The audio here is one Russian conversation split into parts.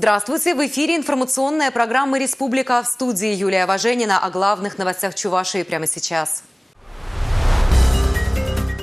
Здравствуйте! В эфире информационная программа «Республика» в студии Юлия Важенина о главных новостях Чувашии прямо сейчас.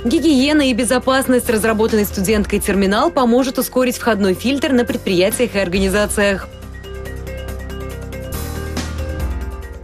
Гигиена и безопасность, разработанный студенткой терминал, поможет ускорить входной фильтр на предприятиях и организациях.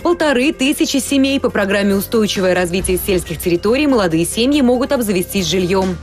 Полторы тысячи семей по программе «Устойчивое развитие сельских территорий» молодые семьи могут обзавестись жильем.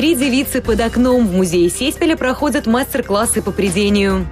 Три девицы под окном в музее Сеспеля проходят мастер-классы по придению.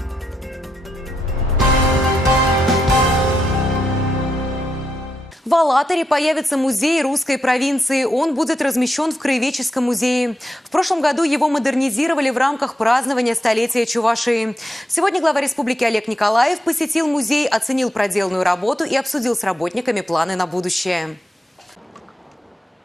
В Алатаре появится музей русской провинции. Он будет размещен в Краеведческом музее. В прошлом году его модернизировали в рамках празднования столетия Чувашии. Сегодня глава республики Олег Николаев посетил музей, оценил проделанную работу и обсудил с работниками планы на будущее.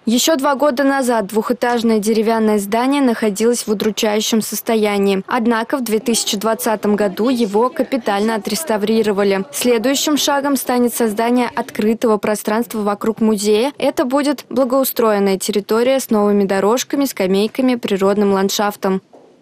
Еще два года назад двухэтажное деревянное здание находилось в удручающем состоянии. Однако в 2020 году его капитально отреставрировали. Следующим шагом станет создание открытого пространства вокруг музея. Это будет благоустроенная территория с новыми дорожками, скамейками, природным ландшафтом.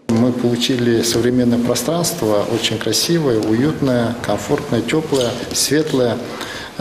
Мы получили современное пространство, очень красивое, уютное, комфортное, теплое, светлое.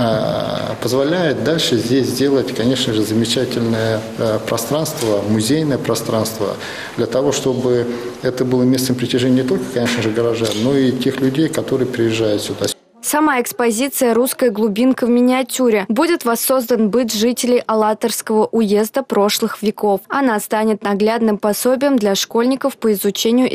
Э, позволяет дальше здесь сделать, конечно же, замечательное э, пространство, музейное пространство, для того, чтобы это было местом притяжения не только, конечно же, горожан, но и тех людей, которые приезжают сюда. Сама экспозиция «Русская глубинка в миниатюре» будет воссоздан быт жителей Алаторского уезда прошлых веков. Она станет наглядным пособием для школьников по изучению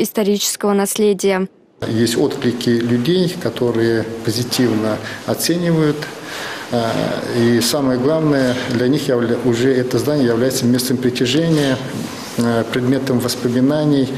исторического наследия. Есть отклики людей, которые позитивно оценивают а, и самое главное, для них уже это здание является местом притяжения, а, предметом воспоминаний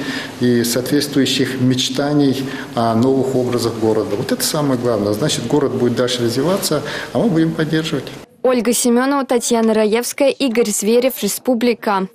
и соответствующих мечтаний о новых образах города. Вот это самое главное. Значит, город будет дальше развиваться, а мы будем поддерживать. Ольга Семенова, Татьяна Раевская, Игорь Зверев, Республика.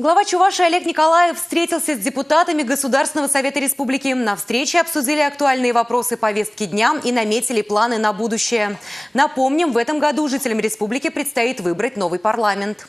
Глава Чуваши Олег Николаев встретился с депутатами Государственного совета республики. На встрече обсудили актуальные вопросы повестки дня и наметили планы на будущее. Напомним, в этом году жителям республики предстоит выбрать новый парламент.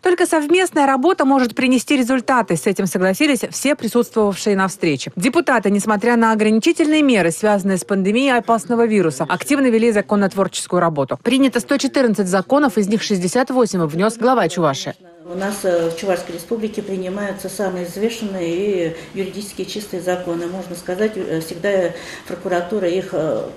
Только совместная работа может принести результаты. С этим согласились все присутствовавшие на встрече. Депутаты, несмотря на ограничительные меры, связанные с пандемией опасного вируса, активно вели законотворческую работу. Принято 114 законов, из них 68 внес глава Чуваши. У нас э, в Чувашской республике принимаются самые взвешенные и юридически чистые законы. Можно сказать, э, всегда прокуратура их э,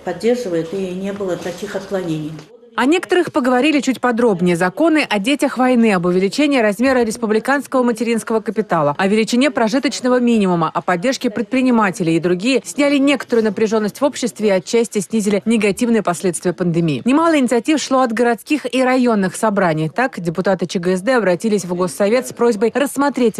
поддерживает, и не было таких отклонений. О некоторых поговорили чуть подробнее. Законы о детях войны, об увеличении размера республиканского материнского капитала, о величине прожиточного минимума, о поддержке предпринимателей и другие сняли некоторую напряженность в обществе и отчасти снизили негативные последствия пандемии. Немало инициатив шло от городских и районных собраний. Так, депутаты ЧГСД обратились в Госсовет с просьбой рассмотреть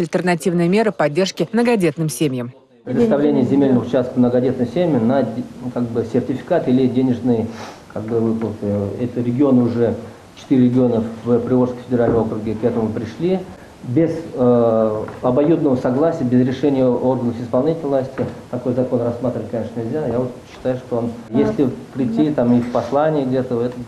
альтернативные меры поддержки многодетным семьям. Предоставление земельных участков многодетным семьям на как бы, сертификат или денежный как бы выплаты. Это регионы уже, четыре региона в Приволжском федеральном округе к этому пришли. Без э, обоюдного согласия, без решения органов исполнительной власти такой закон рассматривать, конечно, нельзя. Я вот считаю, что он, если прийти там и в послании где-то, это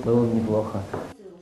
было бы неплохо.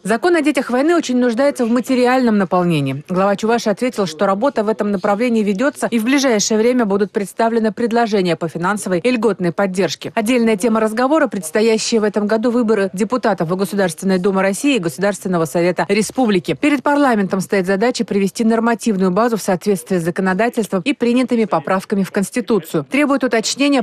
Закон о детях войны очень нуждается в материальном наполнении. Глава Чуваши ответил, что работа в этом направлении ведется, и в ближайшее время будут представлены предложения по финансовой и льготной поддержке. Отдельная тема разговора – предстоящие в этом году выборы депутатов в Государственной Думы России и Государственного Совета Республики. Перед парламентом стоит задача привести нормативную базу в соответствии с законодательством и принятыми поправками в Конституцию. Требует уточнения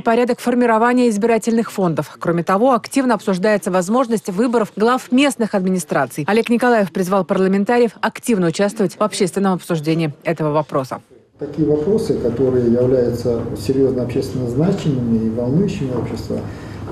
порядок формирования избирательных фондов. Кроме того, активно обсуждается возможность выборов глав местных администраций информации. Олег Николаев призвал парламентариев активно участвовать в общественном обсуждении этого вопроса. Такие вопросы, которые являются серьезно общественно значимыми и волнующими общество,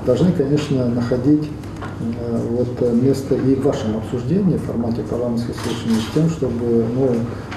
должны, конечно, находить э, вот место и в вашем обсуждении в формате парламентских слушаний с тем, чтобы ну,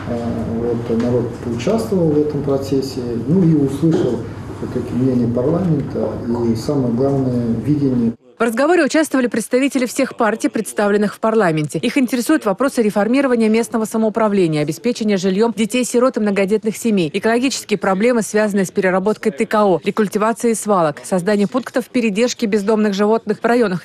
э, вот, народ участвовал в этом процессе, ну и услышал все-таки мнение парламента и самое главное видение в разговоре участвовали представители всех партий, представленных в парламенте. Их интересуют вопросы реформирования местного самоуправления, обеспечения жильем детей-сирот и многодетных семей, экологические проблемы, связанные с переработкой ТКО, рекультивацией свалок, создание пунктов передержки бездомных животных в районах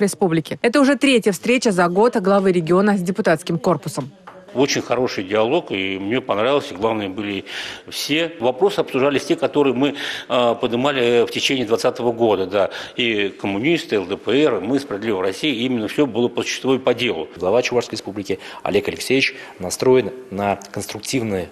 республики. Это уже третья встреча за год главы региона с депутатским корпусом. Очень хороший диалог, и мне понравилось, и главное были все. Вопросы обсуждались те, которые мы э, поднимали в течение 2020 года. Да. И коммунисты, ЛДПР, мы, Справедливая Россия, именно все было по существу и по делу. Глава Чувашской республики Олег Алексеевич настроен на конструктивные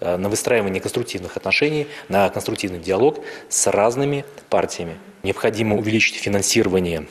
э, на выстраивание конструктивных отношений, на конструктивный диалог с разными партиями. Необходимо увеличить финансирование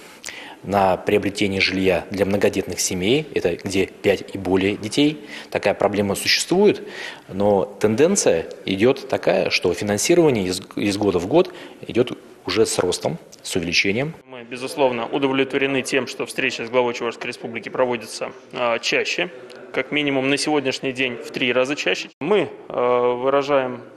на приобретение жилья для многодетных семей, это где 5 и более детей. Такая проблема существует, но тенденция идет такая, что финансирование из, из года в год идет уже с ростом, с увеличением. Мы, безусловно, удовлетворены тем, что встреча с главой Чувашской республики проводится э, чаще, как минимум на сегодняшний день в три раза чаще. Мы э, выражаем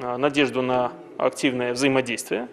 э, надежду на активное взаимодействие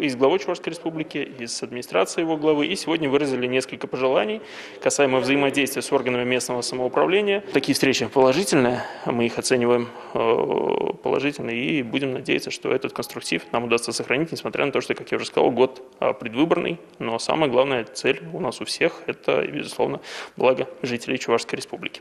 и с главой Чувашской республики, и с администрацией его главы. И сегодня выразили несколько пожеланий касаемо взаимодействия с органами местного самоуправления. Такие встречи положительные, мы их оцениваем э, положительно и будем надеяться, что этот конструктив нам удастся сохранить, несмотря на то, что, как я уже сказал, год э, предвыборный. Но самая главная цель у нас у всех – это, безусловно, благо жителей Чувашской республики.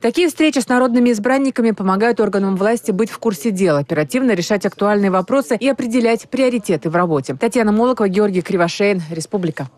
Такие встречи с народными избранниками помогают органам власти быть в курсе дела, оперативно решать актуальные вопросы и определять приоритеты в работе. Татьяна Молокова, Георгий Кривошеин, Республика.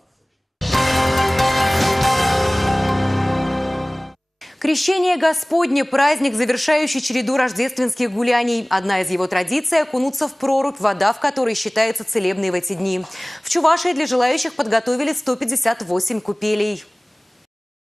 Крещение Господне – праздник, завершающий череду рождественских гуляний. Одна из его традиций – окунуться в прорубь, вода в которой считается целебной в эти дни. В Чувашии для желающих подготовили 158 купелей.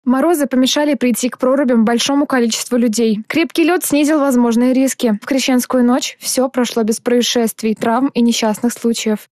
Морозы помешали прийти к прорубям большому количеству людей. Крепкий лед снизил возможные риски. В крещенскую ночь все прошло без происшествий, травм и несчастных случаев.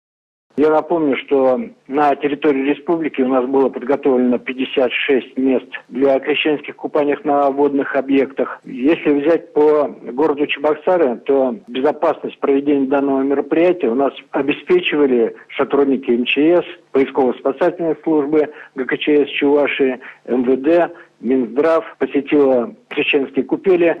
Я напомню, что на территории республики у нас было подготовлено 56 мест для крещенских купаний на водных объектах. Если взять по городу Чебоксары, то безопасность проведения данного мероприятия у нас обеспечивали сотрудники МЧС, поисково-спасательной службы ГКЧС Чувашии, МВД, Минздрав посетила крещенские купели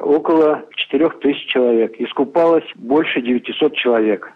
около 4 тысяч человек. Искупалось больше 900 человек.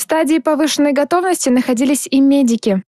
В стадии повышенной готовности находились и медики.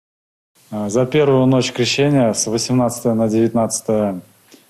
А, за первую ночь крещения с 18 на 19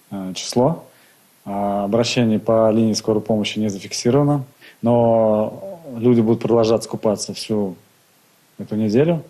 э, число а, обращений по линии скорой помощи не зафиксировано, но люди будут продолжать скупаться всю эту неделю,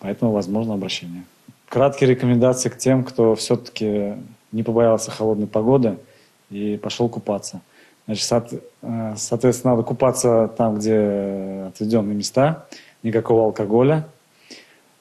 поэтому возможно обращение. Краткие рекомендации к тем, кто все-таки не побоялся холодной погоды и пошел купаться – Значит, соответственно, надо купаться там, где отведенные места, никакого алкоголя.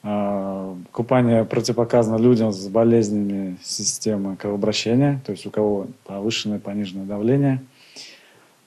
Э, купание противопоказано людям с болезнями системы кровообращения, то есть у кого повышенное, пониженное давление,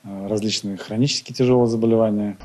э, различные хронические тяжелые заболевания.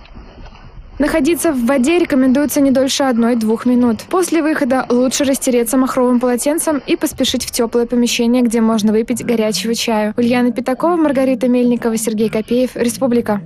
Находиться в воде рекомендуется не дольше одной-двух минут. После выхода лучше растереться махровым полотенцем и поспешить в теплое помещение, где можно выпить горячего чаю. Ульяна Пятакова, Маргарита Мельникова, Сергей Копеев. Республика.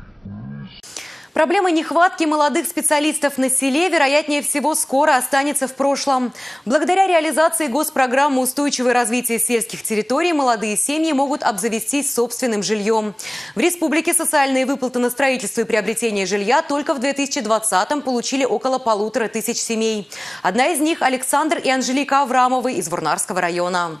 Проблема нехватки молодых специалистов на селе, вероятнее всего, скоро останется в прошлом. Благодаря реализации госпрограммы «Устойчивое развитие сельских территорий» молодые семьи могут обзавестись собственным жильем. В республике социальные выплаты на строительство и приобретение жилья только в 2020-м получили около полутора тысяч семей. Одна из них – Александр и Анжелика Аврамовы из Вурнарского района.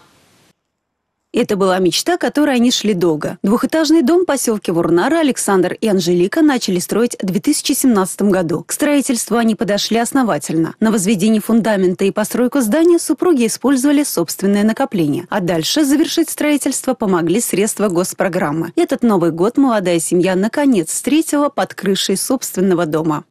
Это была мечта, которой они шли долго. Двухэтажный дом в поселке Вурнара Александр и Анжелика начали строить в 2017 году. К строительству они подошли основательно. На возведение фундамента и постройку здания супруги использовали собственное накопление. А дальше завершить строительство помогли средства госпрограммы. Этот Новый год молодая семья наконец встретила под крышей собственного дома.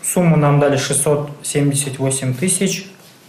Сумму нам дали 678 тысяч.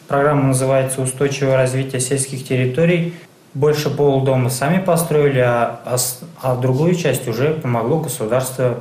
Программа называется «Устойчивое развитие сельских территорий» больше полдома сами построили, а, а, а другую часть уже помогло государство.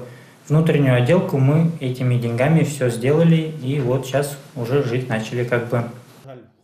Внутреннюю отделку мы этими деньгами все сделали, и вот сейчас уже жить начали как бы.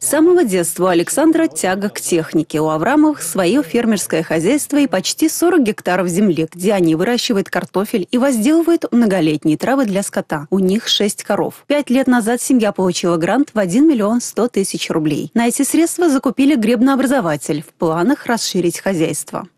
С самого детства у Александра тяга к технике. У Аврамовых свое фермерское хозяйство и почти 40 гектаров земли, где они выращивают картофель и возделывают многолетние травы для скота. У них 6 коров. Пять лет назад семья получила грант в 1 миллион 100 тысяч рублей. На эти средства закупили гребнообразователь. В планах расширить хозяйство.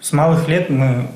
С малых лет мы,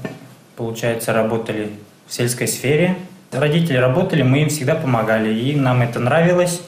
получается, работали в сельской сфере. Родители работали, мы им всегда помогали, и нам это нравилось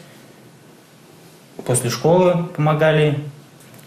после школы помогали,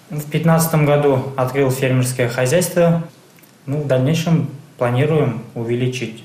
В 2015 году открыл фермерское хозяйство. Ну, в дальнейшем планируем увеличить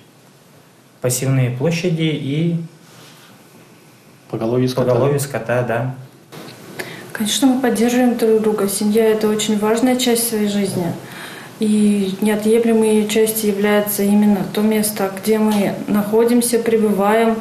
пассивные площади и поголовье скота. Поголовье скота, да. Конечно, мы поддерживаем друг друга. Семья – это очень важная часть своей жизни. И неотъемлемой ее частью является именно то место, где мы находимся, пребываем,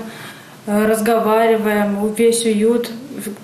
разговариваем, весь уют,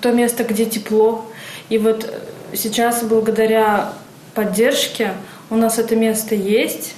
то место, где тепло. И вот сейчас благодаря поддержке у нас это место есть,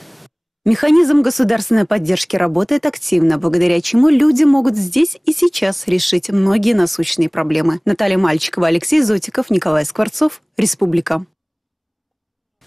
Механизм государственной поддержки работает активно, благодаря чему люди могут здесь и сейчас решить многие насущные проблемы. Наталья Мальчикова, Алексей Зотиков, Николай Скворцов, Республика.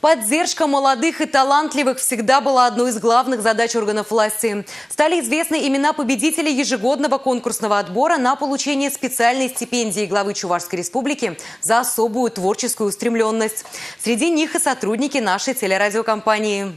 Поддержка молодых и талантливых всегда была одной из главных задач органов власти. Стали известны имена победителей ежегодного конкурсного отбора на получение специальной стипендии главы Чувашской республики за особую творческую устремленность. Среди них и сотрудники нашей телерадиокомпании.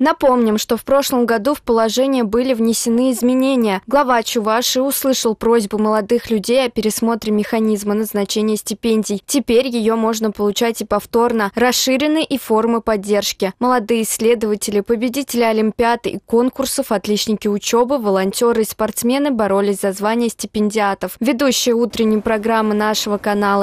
Напомним, что в прошлом году в положение были внесены изменения. Глава Чуваши услышал просьбу молодых людей о пересмотре механизма назначения стипендий. Теперь ее можно получать и повторно. Расширены и формы поддержки. Молодые исследователи, победители Олимпиад и конкурсов, отличники учебы, волонтеры и спортсмены боролись за звание стипендиатов. Ведущая утренней программы нашего канала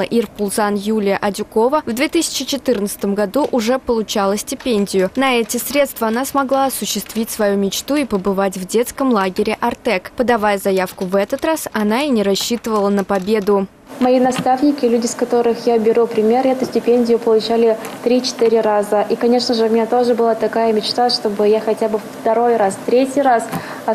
Ирпулзан Юлия Адюкова в 2014 году уже получала стипендию. На эти средства она смогла осуществить свою мечту и побывать в детском лагере «Артек». Подавая заявку в этот раз, она и не рассчитывала на победу. Мои наставники, люди, с которых я беру пример, эту стипендию получали 3-4 раза. И, конечно же, у меня тоже была такая мечта, чтобы я хотя бы второй раз, третий раз а,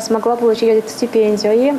смогла получить эту стипендию. И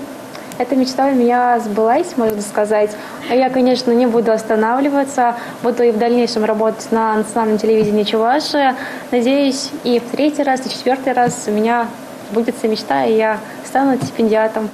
эта мечта у меня сбылась, можно сказать. А я, конечно, не буду останавливаться. Буду и в дальнейшем работать на национальном телевидении Чуваши. Надеюсь, и в третий раз, и в четвертый раз у меня сбудется мечта, и я стану стипендиатом.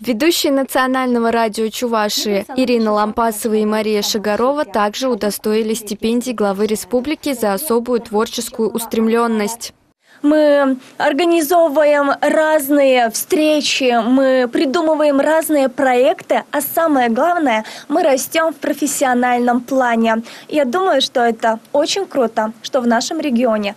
Ведущие национального радио Чувашии Ирина Лампасова и Мария Шагарова также удостоились стипендий главы республики за особую творческую устремленность. Мы организовываем разные встречи, мы придумываем разные проекты, а самое главное, мы растем в профессиональном плане. Я думаю, что это очень круто, что в нашем регионе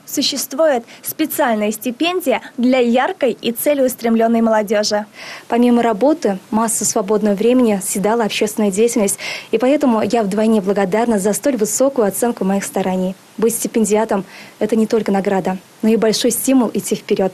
существует специальная стипендия для яркой и целеустремленной молодежи. Помимо работы, масса свободного времени съедала общественная деятельность, и поэтому я вдвойне благодарна за столь высокую оценку моих стараний. Быть стипендиатом – это не только награда, но и большой стимул идти вперед.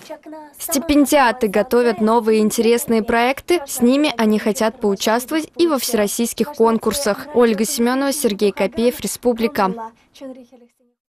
Стипендиаты готовят новые интересные проекты. С ними они хотят поучаствовать и во всероссийских конкурсах. Ольга Семенова, Сергей Копеев, Республика.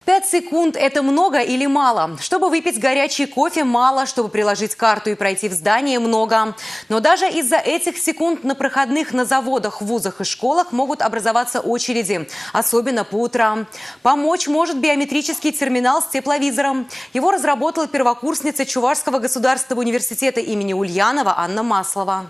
Пять секунд – это много или мало? Чтобы выпить горячий кофе – мало, чтобы приложить карту и пройти в здание – много. Но даже из-за этих секунд на проходных на заводах, вузах и школах могут образоваться очереди, особенно по утрам. Помочь может биометрический терминал с тепловизором. Его разработала первокурсница Чувашского государственного университета имени Ульянова Анна Маслова.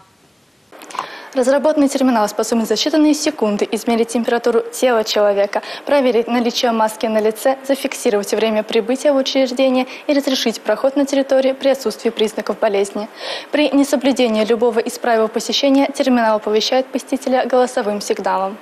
Разработанный терминал способен за считанные секунды измерить температуру тела человека, проверить наличие маски на лице, зафиксировать время прибытия в учреждение и разрешить проход на территории при отсутствии признаков болезни. При несоблюдении любого из правил посещения терминал оповещает посетителя голосовым сигналом.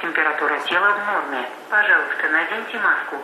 Температура тела в норме. Пожалуйста, наденьте маску.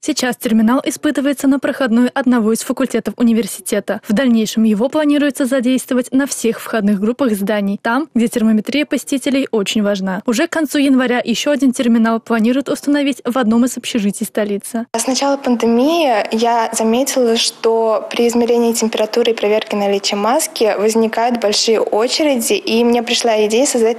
Сейчас терминал испытывается на проходной одного из факультетов университета. В дальнейшем его планируется задействовать на всех входных группах зданий, там, где термометрия посетителей очень важна. Уже к концу января еще один терминал планируют установить в одном из общежитий столицы. С начала пандемии я заметила, что при измерении температуры и проверке наличия маски возникают большие очереди, и мне пришла идея создать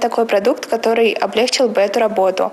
такой продукт, который облегчил бы эту работу.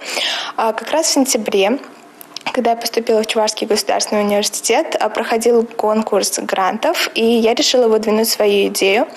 А как раз в сентябре когда я поступила в Чувашский государственный университет, а, проходил конкурс грантов, и я решила выдвинуть свою идею.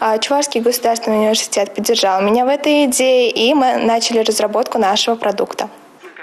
А, Чувашский государственный университет поддержал меня в этой идее, и мы начали разработку нашего продукта.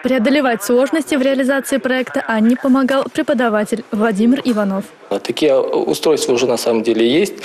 Преодолевать сложности в реализации проекта Анне помогал преподаватель Владимир Иванов. Такие устройства уже на самом деле есть.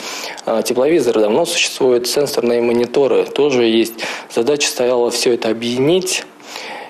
А, тепловизоры давно существуют, сенсорные мониторы тоже есть. Задача стояла все это объединить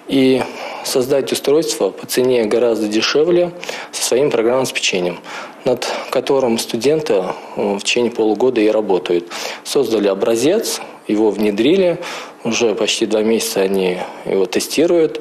и создать устройство по цене гораздо дешевле со своим программным обеспечением, над которым студенты э, в течение полугода и работают. Создали образец его внедрили, уже почти два месяца они его тестируют.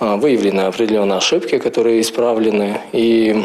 А, выявлены определенные ошибки, которые исправлены, и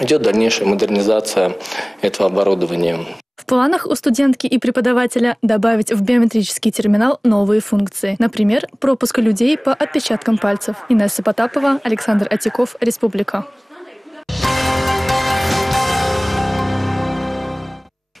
идет дальнейшая модернизация этого оборудования. Планах у студентки и преподавателя добавить в биометрический терминал новые функции. Например, пропуск людей по отпечаткам пальцев. Инесса Потапова, Александр Атиков, Республика.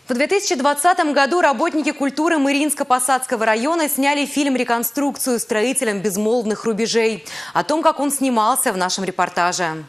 В 2020 году работники культуры Мариинско-Посадского района сняли фильм «Реконструкцию строителям безмолвных рубежей». О том, как он снимался в нашем репортаже.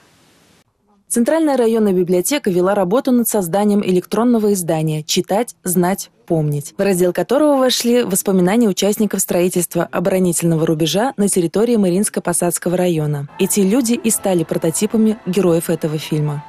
Центральная районная библиотека вела работу над созданием электронного издания «Читать, знать, помнить», в раздел которого вошли воспоминания участников строительства оборонительного рубежа на территории Мариинско-Посадского района. Эти люди и стали прототипами героев этого фильма.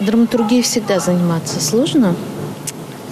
Драматургией всегда заниматься сложно,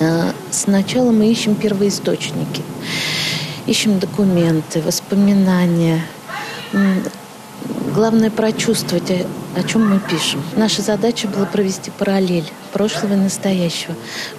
Э, сначала мы ищем первоисточники, ищем документы, воспоминания. Главное прочувствовать, о чем мы пишем. Наша задача была провести параллель прошлого и настоящего.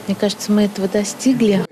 Мне кажется, мы этого достигли.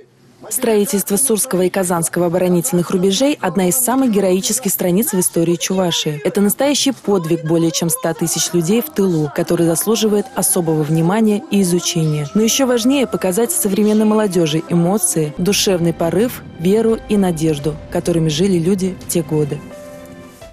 Строительство Сурского и Казанского оборонительных рубежей – одна из самых героических страниц в истории Чувашии. Это настоящий подвиг более чем 100 тысяч людей в тылу, который заслуживает особого внимания и изучения. Но еще важнее показать современной молодежи эмоции, душевный порыв, веру и надежду, которыми жили люди в те годы.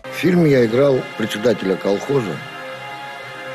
В фильме я играл председателя колхоза.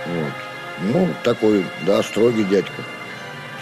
Вот. Ну, такой, да, строгий дядька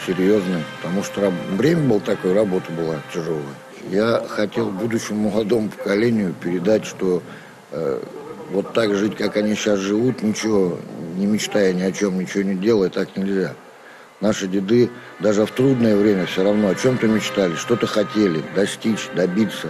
серьезный, потому что время было такое, работа была тяжелая. Я хотел будущему молодому поколению передать, что э, вот так жить, как они сейчас живут, ничего, не мечтая ни о чем, ничего не делая, так нельзя. Наши деды даже в трудное время все равно о чем-то мечтали, что-то хотели достичь, добиться.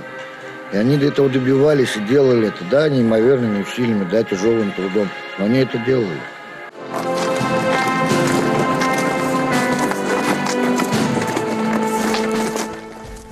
И они до этого добивались и делали это, да, неимоверными усилиями, да, тяжелым трудом, но они это делали.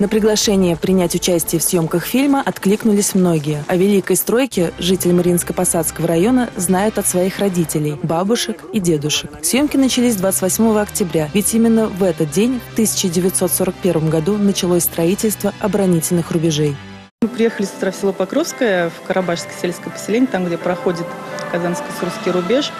На приглашение принять участие в съемках фильма откликнулись многие. О великой стройке жители Мариинско-Посадского района знают от своих родителей, бабушек и дедушек. Съемки начались 28 октября, ведь именно в этот день, в 1941 году, началось строительство оборонительных рубежей. Мы приехали с утра в село Покровское, в Карабашское сельское поселение, там, где проходит Казанско-Сурский рубеж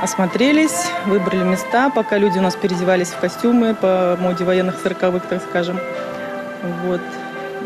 осмотрелись, выбрали места, пока люди у нас переодевались в костюмы по моде военных сороковых, так скажем. Вот.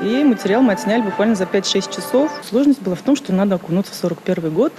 И материал мы отсняли буквально за 5-6 часов. Сложность была в том, что надо окунуться в 41 год,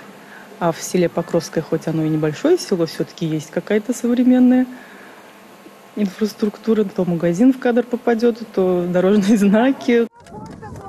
а в селе Покровское, хоть оно и небольшое село, все-таки есть какая-то современная инфраструктура. То магазин в кадр попадет, то дорожные знаки.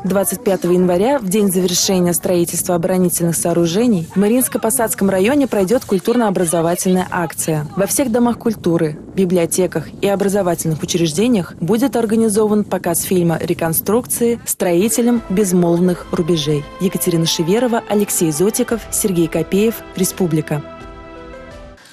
25 января, в день завершения строительства оборонительных сооружений, в Мариинско-Посадском районе пройдет культурно-образовательная акция. Во всех домах культуры, библиотеках и образовательных учреждениях будет организован показ фильма «Реконструкции. Строителям безмолвных рубежей». Екатерина Шеверова, Алексей Зотиков, Сергей Копеев, Республика.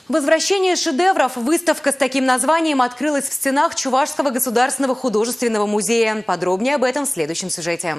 Возвращение шедевров. Выставка с таким названием открылась в стенах Чувашского государственного художественного музея. Подробнее об этом в следующем сюжете.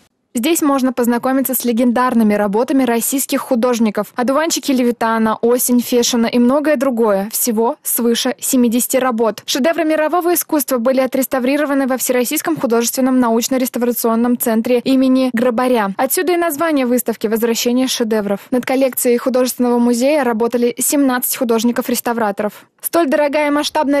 Здесь можно познакомиться с легендарными работами российских художников. Одуванчики Левитана, Осень Фешина и многое другое. Всего свыше 70 работ. Шедевры мирового искусства были отреставрированы во Всероссийском художественном научно-реставрационном центре имени Грабаря. Отсюда и название выставки «Возвращение шедевров». Над коллекцией художественного музея работали 17 художников-реставраторов. Столь дорогая и масштабная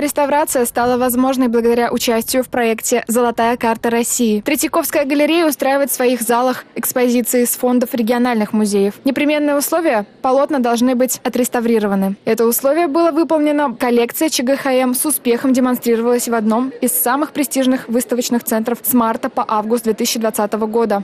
реставрация стала возможной благодаря участию в проекте «Золотая карта России». Третьяковская галерея устраивает в своих залах экспозиции из фондов региональных музеев. Непременное условие – полотна должны быть отреставрированы. Это условие было выполнено. Коллекция ЧГХМ с успехом демонстрировалась в одном из самых престижных выставочных центров с марта по август 2020 года.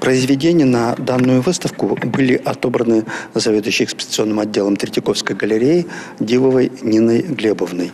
Произведения на данную выставку были отобраны заведующей экспозиционным отделом Третьяковской галереи Дивовой Ниной Глебовной.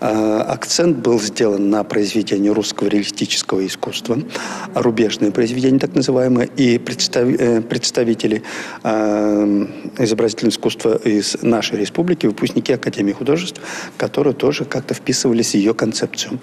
А, акцент был сделан на произведения русского реалистического искусства, рубежные произведения так называемые, и э, представители а, изобразительного искусства из нашей республики, выпускники Академии художеств, которые тоже как-то вписывались в ее концепцию.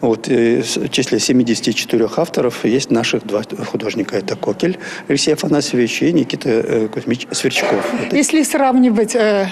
Вот, э, в числе 74 авторов есть наших два художника. Это Кокель Алексей Афанасьевич и Никита э, Кузьмич Сверчков. Если сравнивать э,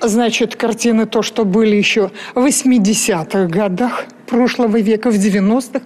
значит, картины то, что были еще в 80-х годах прошлого века, в 90-х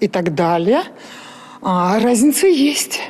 и так далее. А разница есть.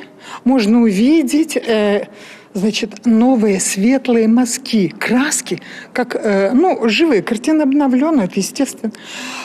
Можно увидеть, э, значит, новые светлые мазки, краски, как, э, ну, живые картины обновленные, это естественно.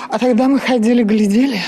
А тогда мы ходили, глядели,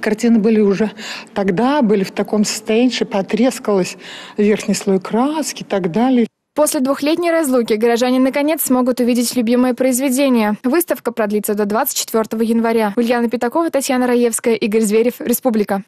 картины были уже тогда, были в таком состоянии, что потрескалась верхний слой краски и так далее. После двухлетней разлуки горожане наконец смогут увидеть любимое произведение. Выставка продлится до 24 января. Ульяна Пятакова, Татьяна Раевская, Игорь Зверев, Республика.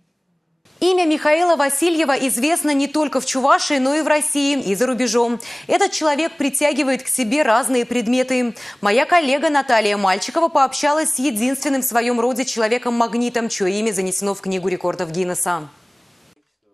Имя Михаила Васильева известно не только в Чувашии, но и в России и за рубежом. Этот человек притягивает к себе разные предметы. Моя коллега Наталья Мальчикова пообщалась с единственным в своем роде человеком-магнитом, чье имя занесено в Книгу рекордов Гиннесса.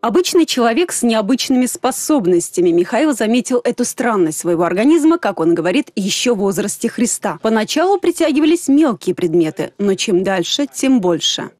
Обычный человек с необычными способностями. Михаил заметил эту странность своего организма, как он говорит, еще в возрасте Христа. Поначалу притягивались мелкие предметы, но чем дальше, тем больше.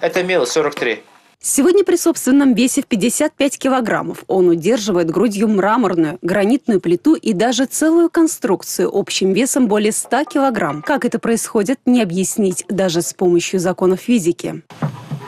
Это мел 43. Сегодня при собственном весе в 55 килограммов он удерживает грудью мраморную, гранитную плиту и даже целую конструкцию общим весом более 100 килограмм. Как это происходит, не объяснить даже с помощью законов физики.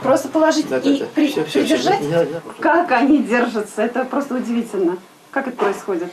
Просто положить Да, да, и да. при- Всё, всё, придержать? да, да. Как они держатся? Это просто удивительно. Как это происходит?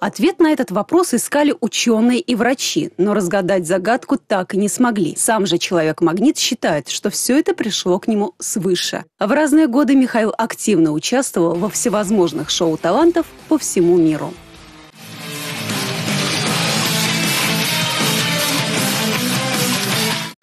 Ответ на этот вопрос искали ученые и врачи, но разгадать загадку так и не смогли. Сам же человек-магнит считает, что все это пришло к нему свыше. В разные годы Михаил активно участвовал во всевозможных шоу талантов по всему миру.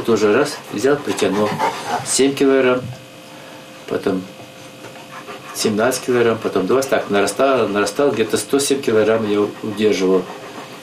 Тоже раз взял, притянул 7 килограмм, потом 17 килограмм, потом 20. Так, нарастал, нарастал где-то 107 килограмм я удерживал.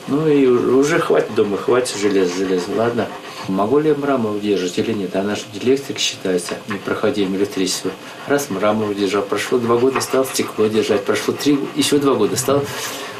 Ну и уже хватит, думаю, хватит железа, железа. Ладно, могу ли я мрамор удерживать или нет? Она же электрик считается, непроходимым электричество. Раз мрамор удержал, прошло два года, стал стекло держать, прошло три, еще два года, стал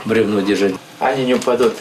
бревно держать. Они не упадут.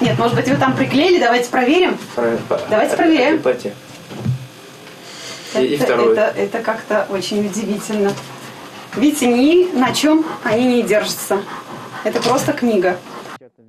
Нет, может быть, вы там приклеили? Давайте проверим. Давайте проверяем. Прикрепайте. И, и это, второй. это, это как-то очень удивительно. Видите, ни на чем они не держатся. Это просто книга.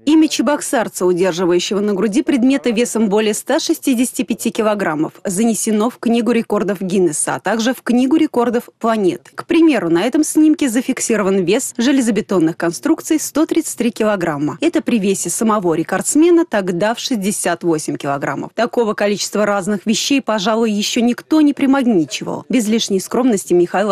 Имя чебоксарца, удерживающего на груди предметы весом более 165 килограммов, занесено в Книгу рекордов Гиннесса, а также в Книгу рекордов планет. К примеру, на этом снимке зафиксирован вес железобетонных конструкций 133 килограмма. Это при весе самого рекордсмена тогда в 68 килограммов. Такого количества разных вещей, пожалуй, еще никто не примагничивал. Без лишней скромности Михаил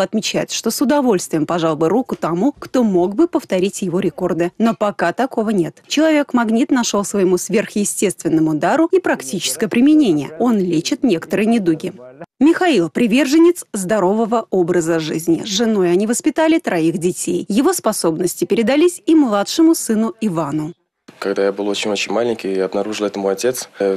отмечает, что с удовольствием пожал бы руку тому, кто мог бы повторить его рекорды. Но пока такого нет. Человек-магнит нашел своему сверхъестественному дару и практическое применение. Он лечит некоторые недуги. Михаил – приверженец здорового образа жизни. С женой они воспитали троих детей. Его способности передались и младшему сыну Ивану. Когда я был очень-очень маленький, я обнаружил это мой отец. Э,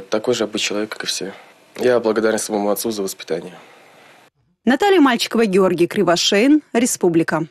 Такой же обычный человек, как и все. Я благодарен своему отцу за воспитание. Наталья Мальчикова, Георгий Кривошеин, Республика.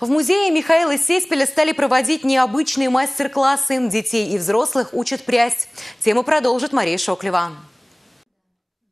В музее Михаила Сеспеля стали проводить необычные мастер-классы. Детей и взрослых учат прясть. Тему продолжит Мария Шоклева.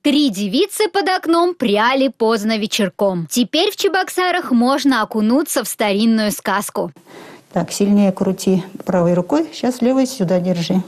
Три девицы под окном пряли поздно вечерком. Теперь в Чебоксарах можно окунуться в старинную сказку. Так, сильнее крути правой рукой. Сейчас левой сюда держи.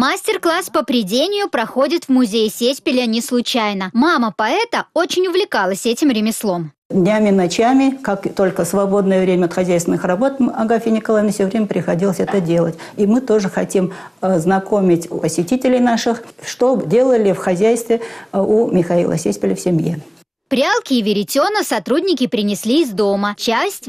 Мастер-класс по придению проходит в музее Сеспеля не случайно. Мама поэта очень увлекалась этим ремеслом. Днями, ночами, как только свободное время от хозяйственных работ, м, Агафье Николаевне все время приходилось это делать. И мы тоже хотим э, знакомить посетителей наших, что делали в хозяйстве э, у Михаила Сеспеля в семье. Прялки и веретена сотрудники принесли из дома. Часть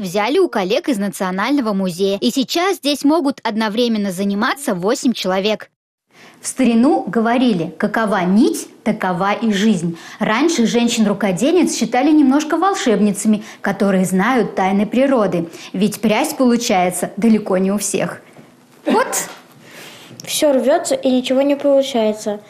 взяли у коллег из Национального музея. И сейчас здесь могут одновременно заниматься 8 человек. В старину говорили, какова нить, такова и жизнь. Раньше женщин-рукодельниц считали немножко волшебницами, которые знают тайны природы. Ведь прясть получается далеко не у всех. Вот Все рвется и ничего не получается.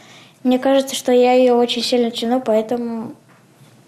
Мне кажется, что я ее очень сильно тяну, поэтому,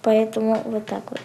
поэтому вот так вот.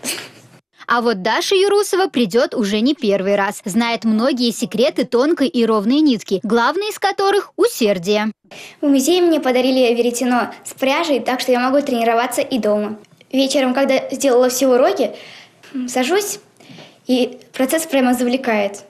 А вот Даша Юрусова придет уже не первый раз. Знает многие секреты тонкой и ровной нитки, главный из которых – усердие. В музее мне подарили веретено с пряжей, так что я могу тренироваться и дома. Вечером, когда сделала все уроки, сажусь, и процесс прямо завлекает.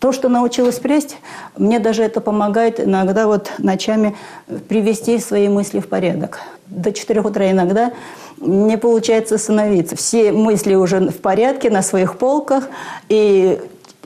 То, что научилась прясть, мне даже это помогает иногда вот ночами привести свои мысли в порядок. До 4 утра иногда не получается остановиться. Все мысли уже в порядке, на своих полках, и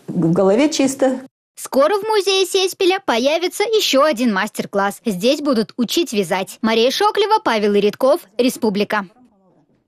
в голове чисто. Скоро в музее Сеспеля появится еще один мастер-класс. Здесь будут учить вязать. Мария Шоклева, Павел Иридков, Республика.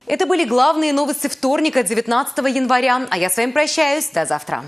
Это были главные новости вторника, 19 января. А я с вами прощаюсь. До завтра.